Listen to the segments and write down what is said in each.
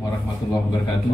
warahmatullahi wabarakatuh.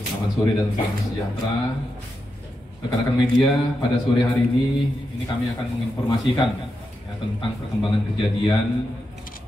Selamat sore dan salam sejahtera. Rekan-rekan media, pada sore hari ini ini kami akan menginformasikan ya, tentang perkembangan kejadian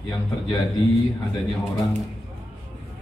yang terjadi adanya orang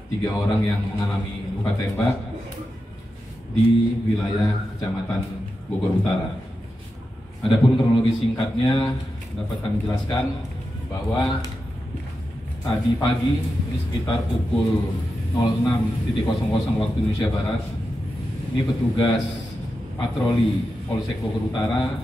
tiga orang yang mengalami luka tembak di wilayah Kecamatan Bogor Utara. Adapun kronologi singkatnya dapat kami jelaskan bahwa tadi pagi ini sekitar pukul 06.00 waktu Indonesia Barat ini petugas patroli Polsek Bogor Utara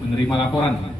menerima laporan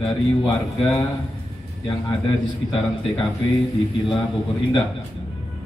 dari warga yang ada di sekitaran TKP di Villa Bogor Indah,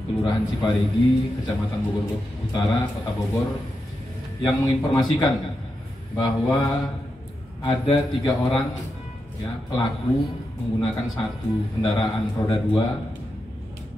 Kelurahan Ciparigi, Kecamatan Bogor Utara, Kota Bogor, yang menginformasikan bahwa ada tiga orang ya, pelaku menggunakan satu kendaraan roda dua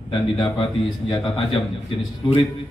dan didapati senjata tajam jenis celurit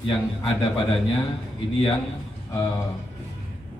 yang ada padanya ini yang uh,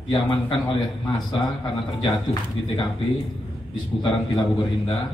diamankan oleh masa karena terjatuh di TKP di seputaran Villa Bogor Indah.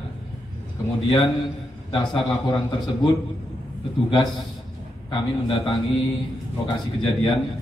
Kemudian dasar laporan tersebut petugas kami mendatangi lokasi kejadian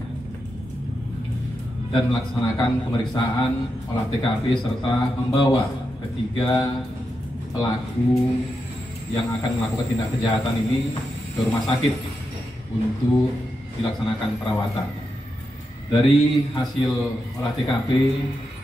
dan melaksanakan pemeriksaan olah TKP serta membawa ketiga pelaku yang akan melakukan tindak kejahatan ini ke rumah sakit untuk dilaksanakan perawatan. Dari hasil olah TKP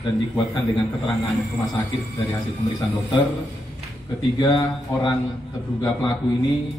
dan dikuatkan dengan keterangan rumah sakit dari hasil pemeriksaan dokter, ketiga orang terduga pelaku ini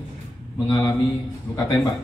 mengalami luka tembak.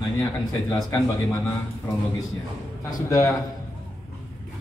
Nah ini akan saya jelaskan bagaimana kronologisnya. Saya sudah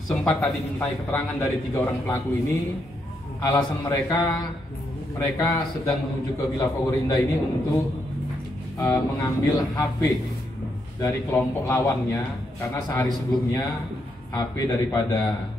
sempat tadi mintai keterangan dari tiga orang pelaku ini. Alasan mereka mereka sedang menuju ke Villa Bogor Indah ini untuk uh, mengambil HP dari kelompok lawannya. Karena sehari sebelumnya HP daripada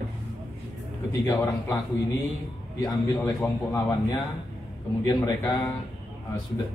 ketiga orang pelaku ini diambil oleh kelompok lawannya. Kemudian mereka uh, sudah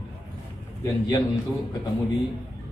janjian untuk ketemu di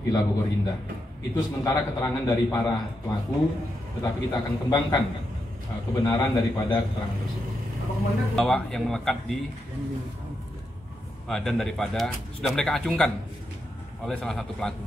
Villa Bogor Indah itu sementara keterangan dari para pelaku tetapi kita akan kembangkan uh, kebenaran daripada keterangan tersebut. Bahwa yang melekat di badan daripada sudah mereka acungkan oleh salah satu pelaku.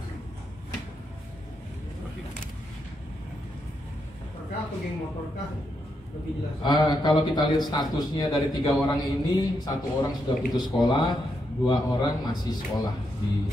Uh, kalau kita lihat statusnya dari tiga orang ini, satu orang sudah putus sekolah, dua orang masih sekolah di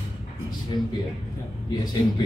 SMP ya di SMP.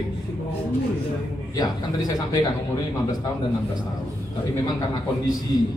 Ya, kan tadi saya sampaikan umurnya 15 tahun dan 16 tahun. Tapi memang karena kondisi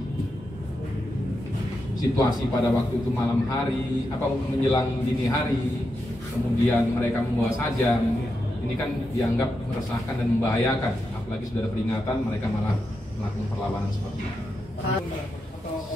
situasi pada waktu itu malam hari, apa menjelang dini hari, kemudian mereka membawa sajam, ini kan dianggap meresahkan dan membahayakan. Apalagi sudah ada peringatan, mereka malah melakukan perlawanan seperti itu.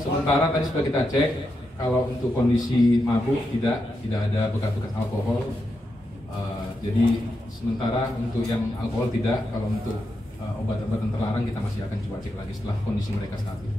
Sementara tadi sudah kita cek, kalau untuk kondisi mabuk tidak tidak ada bekas-bekas alkohol, Uh, jadi sementara untuk yang alkohol tidak, kalau untuk uh, obat-obatan terlarang kita masih akan coba cek lagi setelah kondisi mereka ini.